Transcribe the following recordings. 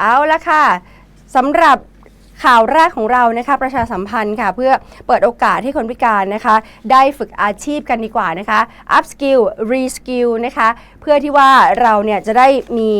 เอาละค่ะสำหรับข่าวแรกของเรานะคะประชาสัมพันธ์ค่ะ เพื่อเปิดโอกาสให้คนพิการนะคะ ได้ฝึกอาชีพกันดีกว่านะคะ up skill re skill นะคะเพื่อที่ว่าเราเนี่ยจะได้มี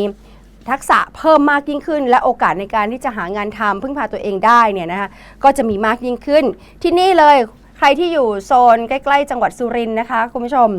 ทักษะเพิ่มมากยิ่งขึ้น และโอกาสในการที่จะหางานทำพึ่งพาตัวเองได้เนี่ยนะคะก็จะมีมากยิ่งขึ้น ที่นี่เลยใครที่อยู่โซนใกล้ ๆ จังหวัดสุรินทร์นะคะคุณผู้ชม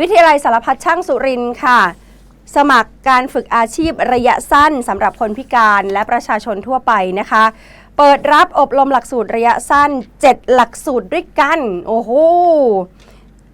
วิทยาลัยสารพัดช่างสุรินทร์ค่ะ สมัครการฝึกอาชีพระยะสั้นสำหรับคนพิการและประชาชนทั่วไปนะคะ เปิดรับอบรมหลักสูตรระยะสั้น 7 หลักสูตรด้วยกัน โอ้โห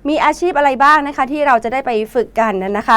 มีอาชีพอะไรบ้างนะคะ ที่เราจะได้ไปฝึกกันนะคะ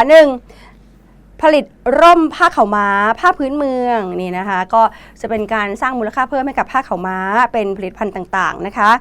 1. ผลิตร่มผ้าเขาม้า ผ้าพื้นเมืองนี่นะคะ ก็จะเป็นการสร้างมูลค่าเพิ่มให้กับผ้าเขาม้า เป็นผลิตภัณฑ์ต่างๆนะคะ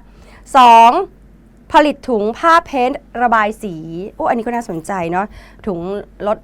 2. ผลิตถุงผ้าเพ้นท์ระบายสี โอ้ อันนี้ก็น่าสนใจเนาะ ถุงลด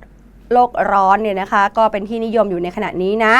โลกร้อนเนี่ยนะคะ ก็เป็นที่นิยมอยู่ในขณะนี้นะ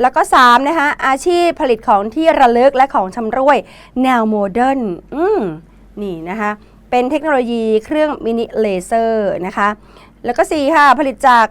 แล้วก็3นะคะอาชีพผลิตของที่ระลึกและของชำร่วย แนวโมเดิร์นอืมนี่นะคะ เป็นเทคโนโลยีเครื่องมินิเลเซอร์นะคะ แล้วก็4ค่ะผลิตจาก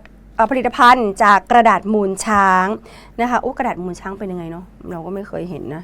ผลิตภัณฑ์จากกระดาษมูลช้างนะคะอู้กระดาษมูลช้างเป็นยังไงเนาะเราก็ไม่เคยเห็นนะ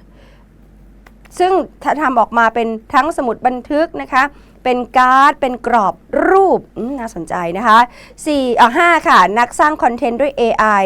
ซึ่งถ้าทำออกมาเป็นทั้งสมุดบันทึกนะคะ เป็นการ์ด เป็นกรอบรูปน่าสนใจนะคะ4อะ5ค่ะ นักสร้างคอนเทนต์ด้วย AI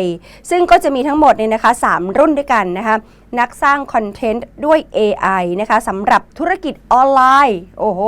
ซึ่งก็จะมีทั้งหมดเนี่ยนะคะ 3 รุ่นด้วยกันนะคะ นักสร้างคอนเทนต์ด้วย AI นะคะสำหรับธุรกิจออนไลน์ โอ้โห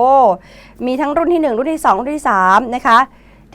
มีทั้งรุ่นที่ 1 รุ่นที่ 2 รุ่นที่ 3 นะคะ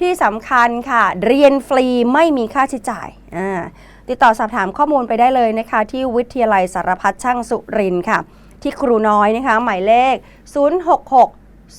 ที่สำคัญค่ะ เรียนฟรีไม่มีค่าใช้จ่ายอ่าติดต่อสอบถามข้อมูลไปได้เลยนะคะ ที่วิทยาลัยสารพัดช่างสุรินทร์ค่ะ ที่ครูน้อยนะคะ หมายเลข 066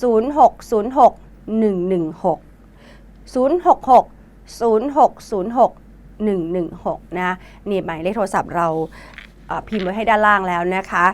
0606 116 066 0606 116 นะนี่หมายเลขโทรศัพท์เราพิมพ์ไว้ให้ด้านล่างแล้วนะคะ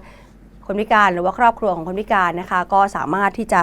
คนพิการหรือว่าครอบครัวของคนพิการนะคะ ก็สามารถที่จะ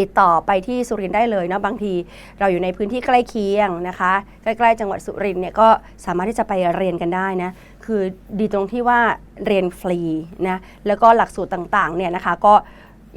ติดต่อไปที่สุรินทร์ได้เลยเนาะบางทีเราอยู่ในพื้นที่ใกล้เคียงนะคะ ใกล้ๆจังหวัดสุรินทร์เนี่ยก็สามารถที่จะไปเรียนกันได้นะคือดีตรงที่ว่าเรียนฟรีนะแล้วก็หลักสูตรต่างๆเนี่ยนะคะก็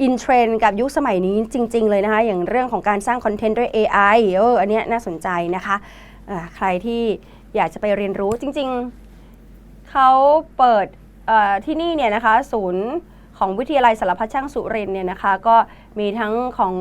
อินเทรนกับยุคสมัยนี้จริง ๆ เลยนะคะ อย่างเรื่องของการสร้างคอนเทนต์ด้วย AI เอออันเนี้ยน่าสนใจนะคะอ่าใครที่อยากจะไปเรียนรู้จริง ๆเขาเปิดที่นี่เนี่ยนะคะศูนย์ ของวิทยาลัยสารพัดช่างสุรินเนี่ยนะคะ ก็มีทั้งของ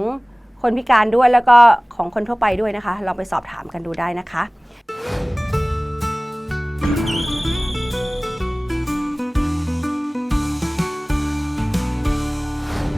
คนพิการด้วยแล้วก็ของคนทั่วไปด้วยนะคะลองไปสอบถามกันดูได้นะคะ